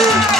Woo!